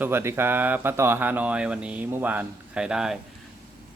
สวัสดีครับมาต่อฮานอยวันนี้เมื่อวานใครได้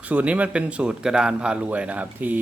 สูตรนี้มันเป็นสูตรกระดานพารวยนะครับ ที่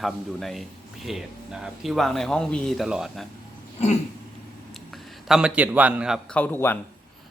ทำอยู่ในเพจนะครับ ที่วางในห้องวีตลอดนะทำมาเจ็ดวันครับ เข้าทุกวัน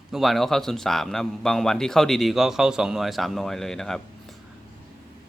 เมื่อวานก็เข้าศูนย์สามนะบางวันที่เข้าดีๆ ก็เข้าสองหน่วยสามหน่วยเลยนะครับ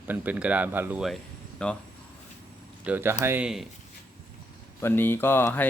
มันเป็นกระดานพารวยเนาะเดี๋ยวจะให้ วันนี้ก็ให้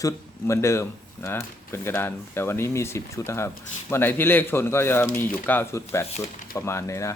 ชุดเหมือนเดิม นะเป็นกระดาน แต่วันนี้มี 10 ชุดนะครับวันไหนที่เลขชนก็จะมีอยู่ 9 ชุด 8 ชุดประมาณนี้นะ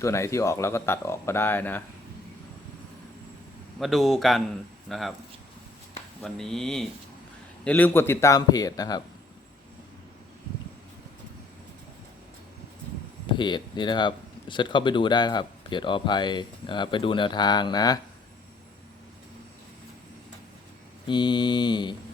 ตัวไหนที่ออกแล้วก็ตัดออกก็ได้นะ มาดูกันนะครับ วันนี้ อย่าลืมกดติดตามเพจนะครับ เพจนี้นะครับเซิร์ชเข้าไปดูได้ครับ เพจอภัยนะครับ ไปดูแนวทางนะมี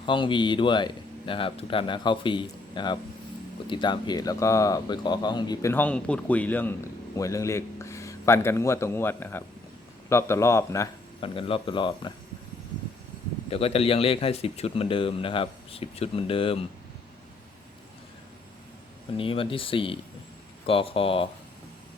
ห้อง V ด้วยนะครับ ทุกท่านนะเข้าฟรีนะครับกดติดตามเพจแล้วก็ไปขอเข้าห้อง V เป็นห้องพูดคุยเรื่องหวยเรื่องเลขฟันกันงวดต่องวดนะครับ รอบต่อรอบนะฟันกันรอบต่อรอบนะเดี๋ยวก็จะเรียงเลขให้สิบชุดเหมือนเดิมนะครับสิบชุดเหมือนเดิม วันนี้วันที่สี่กอคอ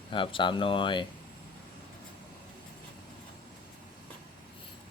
นะครับสามนอย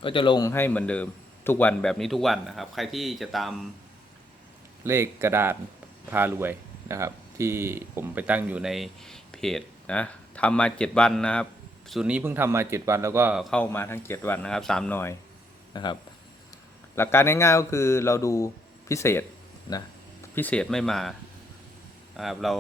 ก็จะลงให้เหมือนเดิม ทุกวันแบบนี้ทุกวันนะครับ ใครที่จะตามเลขกระดาษพารวยนะครับ ที่ผมไปตั้งอยู่ในเพจนะทำมาเจ็ดวันนะครับสูตรนี้เพิ่งทำมาเจ็ดวันแล้วก็เข้ามาทั้งเจ็ดวันนะครับสามหน่อยนะครับ หลักการง่ายๆก็คือเราดูพิเศษนะพิเศษไม่มานะครับเรา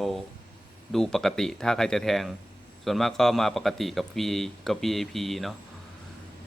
ดูปกติถ้าใครจะแทง ส่วนมากก็มาปกติกับ V กับ VIP เนาะ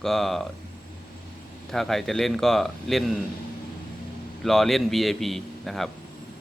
ก็ ถ้าใครจะเล่นก็เล่นรอเล่น VIP นะครับ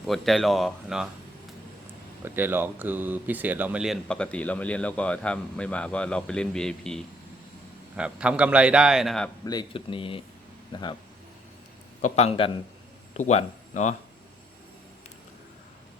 อดใจรอเนาะอดใจรอก็คือพิเศษเราไม่เล่นปกติเราไม่เล่นแล้วก็ถ้าไม่มาก็เราไปเล่น VIP ครับทำกำไรได้นะครับ เลขชุดนี้นะครับ ก็ปังกันทุกวันเนาะ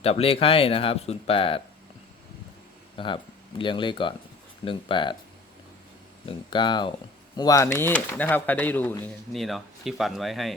จับเลขให้นะครับ 08 นะครับ เรียงเลขก่อน 18 19 มื่อวานนี้นะครับใครได้ดูนี่นี่เนาะที่ฟันไว้ให้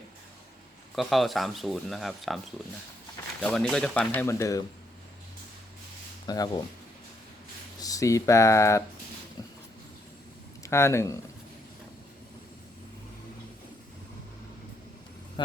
ก็เข้า30นย์นะครับ30นย์นะเดี๋ยววันนี้ก็จะฟันให้เหมือนเดิมนะครับผม48 51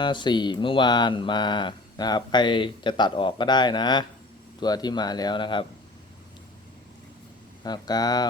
54เมื่อวานมานะครับ ใครจะตัดออกก็ได้นะ ตัวที่มาแล้วนะครับ59เก้า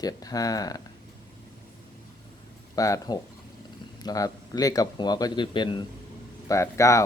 เจ็ดห้าแปดหกนะครับ เลขกับหัวก็จะเป็นแปดเก้า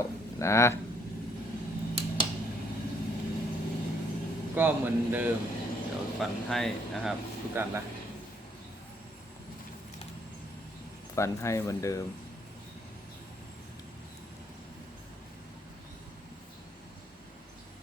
นะ ก็เหมือนเดิม เดี๋ยวฟันให้นะครับ ทุกท่านนะฟันให้เหมือนเดิม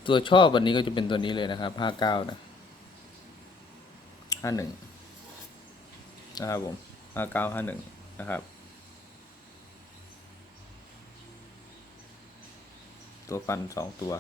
ตัวชอบวันนี้ก็จะเป็นตัวนี้เลยนะครับห้าเก้านะห้าห นะครับผมห้าเก้าห้าหนึ่งนะครับ ตัวฟันสองตัว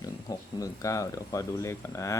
หนึ่งหกหนึ่งเก้าเดี๋ยวขอดูเลขก่อนนะ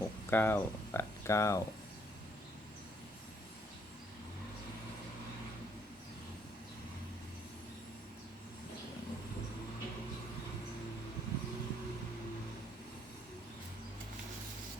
หกเก้าแปดเก้า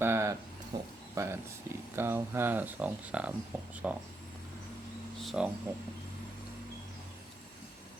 แปดหกแปดสี่เก้าห้าสองสามหกสองสองหก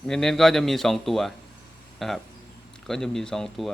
เน้นๆก็จะมีสองตัวนะครับ ก็จะมีสองตัว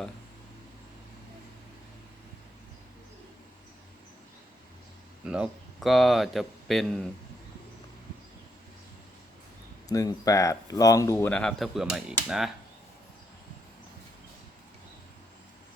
แล้วก็จะเป็นหนึ่งแปดลองดูนะครับ ถ้าเผื่อมาอีกนะ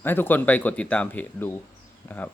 ให้ทุกคนไปกดติดตามเพจดูนะครับ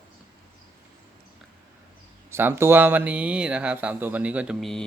สามตัววันนี้นะครับสามตัววันนี้ก็จะมี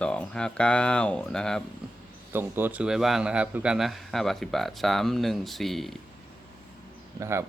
สองห้าเก้านะครับ ตรงตัวซื้อไว้บ้างนะครับทุกท่านนะห้าบาทสิบาทสามหนึ่งสี่นะครับ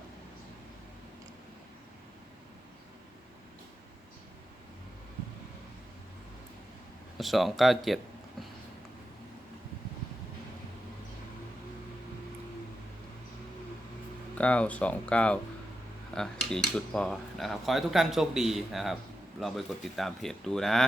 สองเก้าเจ็ดเก้าสองเก้า สี่ชุดพอนะครับ ขอให้ทุกท่านโชคดีนะครับ ลองไปกดติดตามเพจดูนะ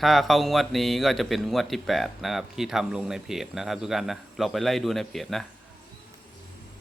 ถ้าเข้างวดนี้ก็จะเป็นงวดที่ 8 นะครับ ที่ทำลงในเพจนะครับ ทุกท่านนะลองไปไล่ดูในเพจนะ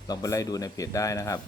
ลองไปไล่ดูในเพจได้นะครับ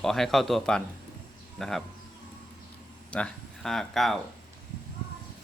ขอให้เข้าตัวฟันนะครับนะห้าเก้า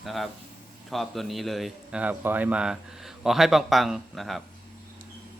นะครับ ชอบตัวนี้เลยนะครับ ขอให้มา ขอให้ปังๆนะครับ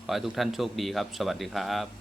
ขอให้ทุกท่านโชคดีครับ สวัสดีครับ